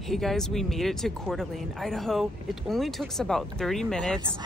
Hey guys, we made it to Coeur d'Alene, Idaho. It only took us about 30 minutes.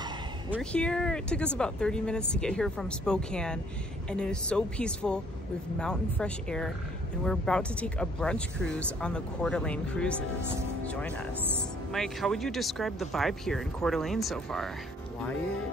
We're here, it took us about 30 minutes to get here from Spokane and it is so peaceful with mountain fresh air and we're about to take a brunch cruise on the Coeur d'Alene Cruises. Join us. Mike, how would you describe the vibe here in Coeur d'Alene so far? Quiet,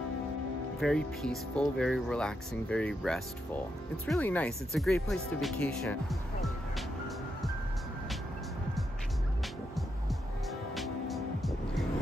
very peaceful, very relaxing, very restful. It's really nice. It's a great place to vacation.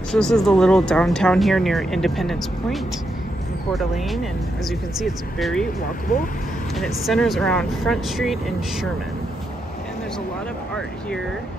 So this is the little downtown here near Independence Point in Coeur d'Alene. And as you can see, it's very walkable and it centers around Front Street and Sherman. And there's a lot of art here.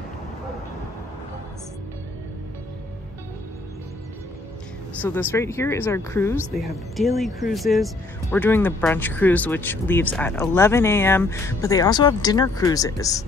So this right here is our cruise. They have daily cruises. We're doing the brunch cruise, which leaves at 11 a.m. But they also have dinner cruises.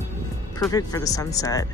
Perfect for the sunset.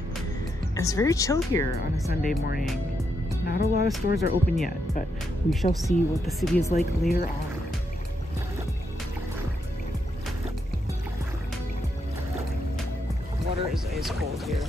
And it's very chill here on a Sunday morning. Not a lot of stores are open yet, but we shall see what the city is like later on. Water is ice cold here.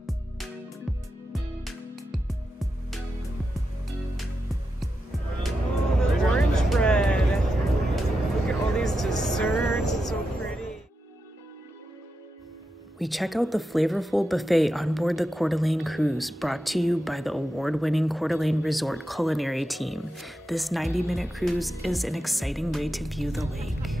We check out the flavorful buffet on board the Coeur d'Alene cruise, brought to you by the award winning Coeur d'Alene Resort culinary team. This 90 minute cruise is an exciting way to view the lake.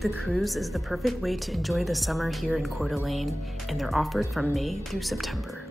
The cruise is the perfect way to enjoy the summer here in Coeur d'Alene, and they're offered from May through September.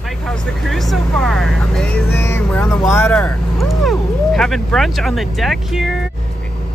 Mike, how's the cruise so far? Amazing. We're on the water. Woo! Having brunch on the deck here.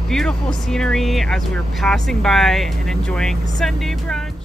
Beautiful scenery as we're passing by and enjoying Sunday brunch.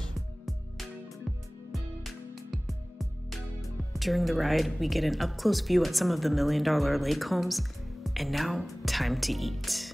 During the ride, we get an up close view at some of the million dollar lake homes. And now, time to eat.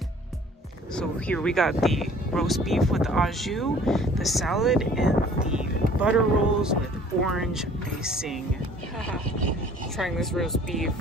So here we got the roast beef with the au jus, the salad, and the butter rolls with orange icing. Trying this roast beef.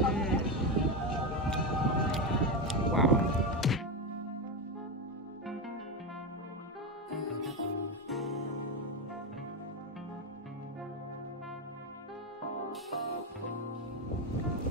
Mm.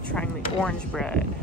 Trying the orange bread.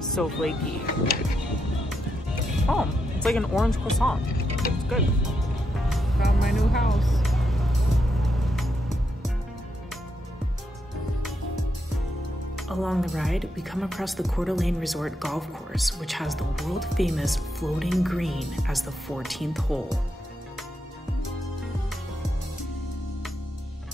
So flaky. Oh, it's like an orange croissant. It's good. Found my new house. Along the ride, we come across the Coeur d'Alene Resort Golf Course, which has the world famous floating green as the 14th hole.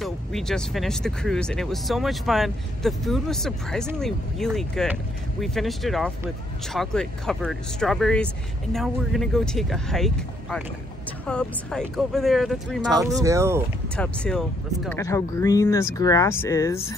So we just finished the cruise and it was so much fun. The food was surprisingly really good. We finished it off with chocolate covered strawberries and now we're gonna go take a hike on Tubbs hike over there, the three mile Tubbs loop. Hill. Tubbs Hill, let's go. Look at how green this grass is.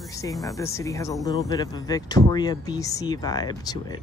We're seeing that this city has a little bit of a Victoria, BC vibe to it.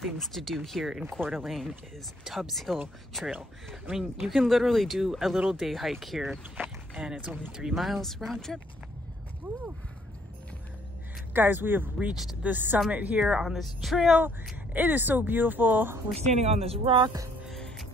Things to do here in Coeur d'Alene is Tubbs Hill Trail. I mean, you can literally do a little day hike here and it's only three miles round trip. Woo. Guys, we have reached the summit here on this trail. It is so beautiful. We're standing on this rock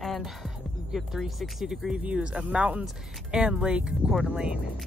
and you get 360 degree views of mountains and Lake Coeur d'Alene.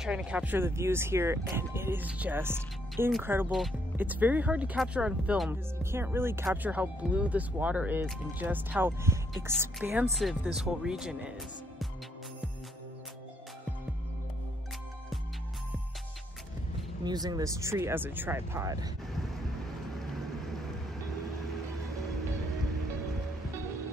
Trying to capture the views here and it is just incredible. It's very hard to capture on film because you can't really capture how blue this water is and just how expansive this whole region is. I'm using this tree as a tripod.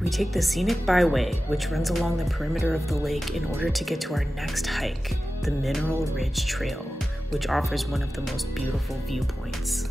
We take the scenic byway, which runs along the perimeter of the lake in order to get to our next hike, the Mineral Ridge Trail, which offers one of the most beautiful viewpoints.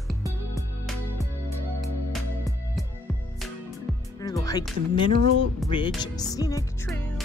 We're gonna go hike the Mineral Ridge Scenic Trail.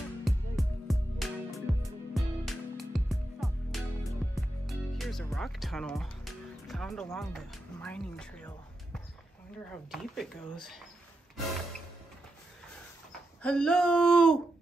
Here's a rock tunnel found along the mining trail. I wonder how deep it goes. Hello!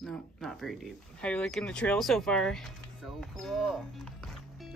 No, not very deep. How you liking the trail so far? So cool.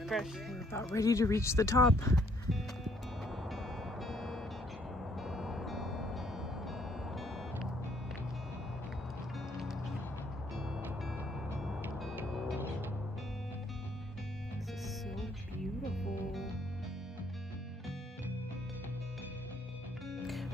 Fresh. We're about ready to reach the top.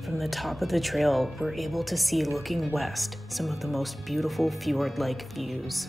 From the top of the trail, we're able to see looking west some of the most beautiful fjord-like views.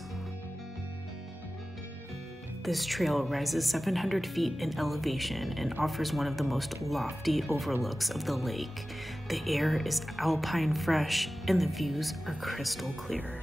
This trail rises 700 feet in elevation and offers one of the most lofty overlooks of the lake. The air is alpine fresh and the views are crystal clear.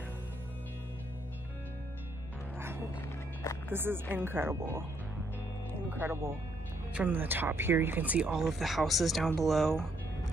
This is incredible. Incredible. From the top here, you can see all of the houses down below.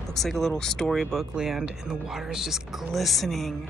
Looks like a little storybook land, and the water is just glistening.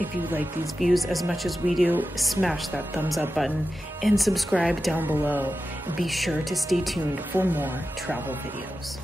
If you like these views as much as we do, smash that thumbs up button and subscribe down below. Be sure to stay tuned for more travel videos.